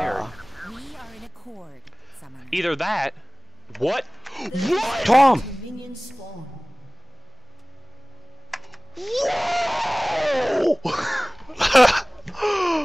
We are in accord, Either that. What? What? Tom! Whoa!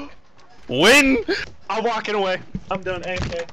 Win! I'm walking away. I'm done. AK.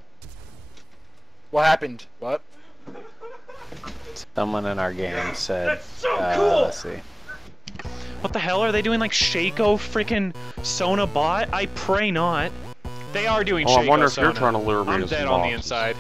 What happened? What? Someone in our game said, That's so uh, cool. let's see. What the hell are they doing? Like Shaco freaking Sona bot? I pray not. They are doing Oh, I wonder if you're trying to lure me I'm to dead on the inside.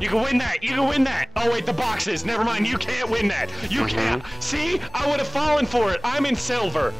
You can win that. You can win that. Oh wait, the boxes. Never mind. You can't win that. You Mhm. can't. See, I would have fallen for it. I'm in silver.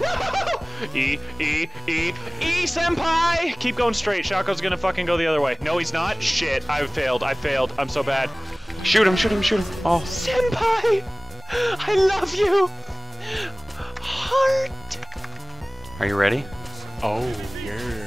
E E E E senpai. Keep going straight. Shaco's gonna fucking go the other way. No, he's not. Shit. I failed. I failed. I'm so bad. Shoot him, shoot him, shoot him. Oh, Senpai, I love you. Heart. Are you ready? Oh yeah.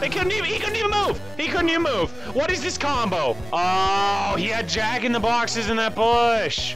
They couldn't even. He couldn't even move. He couldn't even move. What is this combo? Oh, he had Jack in the boxes in that bush.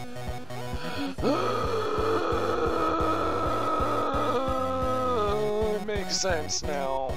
Makes sense now.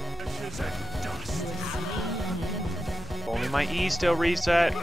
Only my E still reset.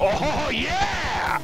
Oh yeah!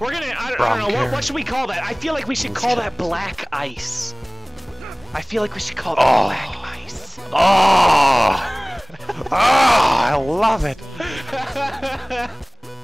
We're gonna. I, don't- I don't know. What, what should we call that? I feel like we should call that black ice. I feel like we should call that Oh. black ice. Oh! oh, I love it.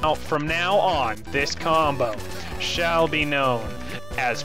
Now, from now on, this combo shall be known as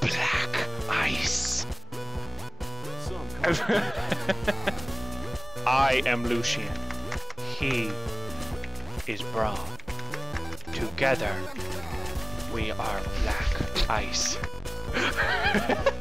black ice. I am Lucian. He is Braum. Together, we are black ice.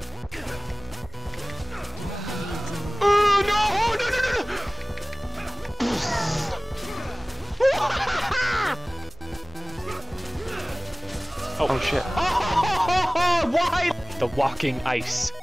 Oh, oh no! No! No! No! no. Oh shit. Oh, why? The walking ice.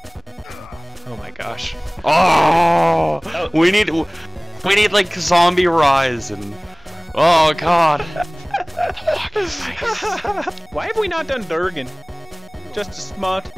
Oh my gosh. Oh! We need, we need like zombie rise and. Oh god. Why have we not done Durgan? Just a smut.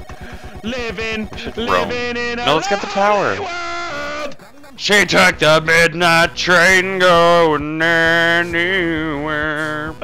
Living, living in a No, let's get the tower. world. She took the midnight train going anywhere.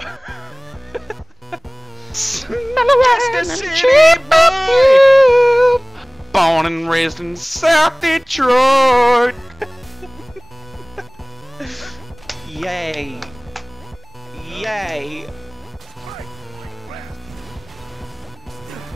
Just a city boy. Born and raised in South Detroit. Yay. Yay.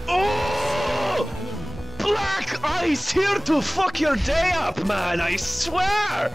Oh! Black ice here to fuck your day up, man, I swear!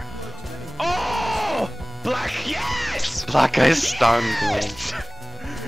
Oh! Black, yes! Black Eyes stunned. Yes!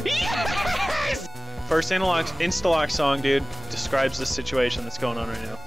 Yes! First Instalock, Instalock song, dude, describes the situation that's going on right now.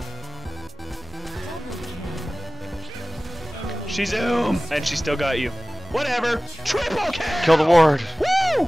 She's zoom, and she still got you. Whatever. Triple kill. Kill the ward. Woo!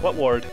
What ward?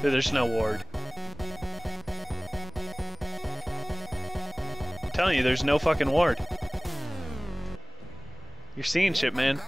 Dude, there's no ward. I'm telling you, there's no fucking ward. You're seeing shit, man.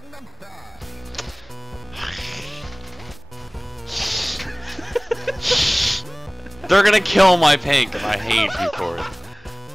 They're gonna kill my pink, and I hate you for it.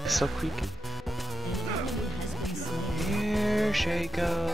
It's so creepy. She goes.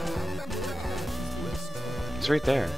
He's right there.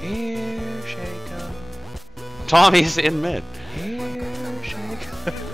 Here she goes. Tommy's in mid. Here she goes.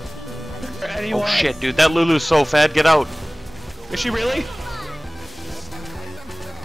Oh shit, dude, that Lulu's so fat. Get out. Is she really?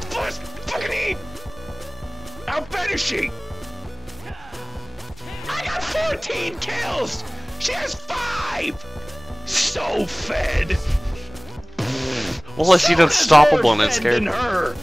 Plus, fucking E! How bad is she? I got 14 kills! She has 5! So fed! Well, she's unstoppable, and more it scared than her!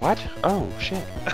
What? Oh shit.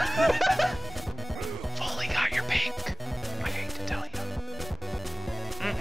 Fully got your pink. I hate to tell you.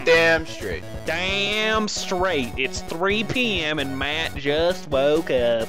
Damn straight. Damn straight. It's 3 p.m. and Matt just woke up.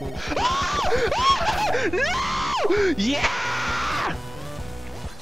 no! Yeah!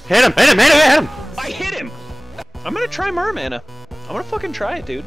Hit him! Hit him! Hit him! Hit him! I hit him! I'm gonna try Muramana. I'm gonna fucking try it, dude.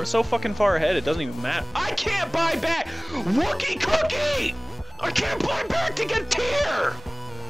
I'm so fucking far ahead, it doesn't even matter. I can't buy back Wookie Cookie! I can't buy back to get tier!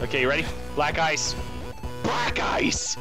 Okay, you ready? Black ice. Black ice!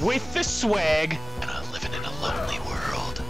With the swag. And I'm living in a lonely world.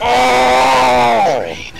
Oh! Rain.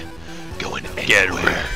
Going Get anywhere.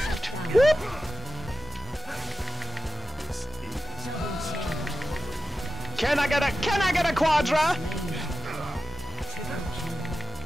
Quadra?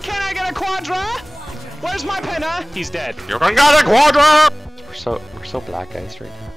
Can I get a quadra? Where's my penna? He's dead. You're gonna get a quadra! We're so we're so black guys right now.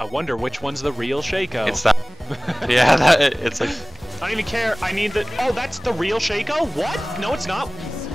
I wonder which one's the real Shaco. It's that. yeah, that it's like. I don't even care. I need the. Oh, that's the real Shaco? What? No, it's not.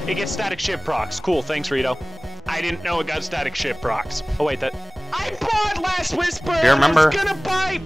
It gets Statikk Shiv procs. Cool, thanks, Rito. I didn't know it got Statikk Shiv procs. Oh, wait, that. I bought Last Whisper! Do You remember- I was gonna buy.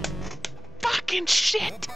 Fucking shit!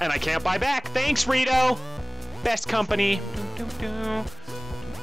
And I can't buy back. Thanks, Rito! Best company.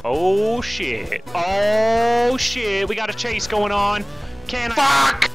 Oh, shit. Oh, shit. We got a chase going on. Can I. Fuck!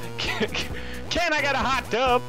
Can I get a hot tub?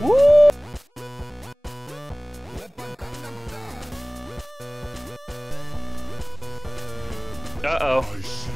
Woo! Uh-oh.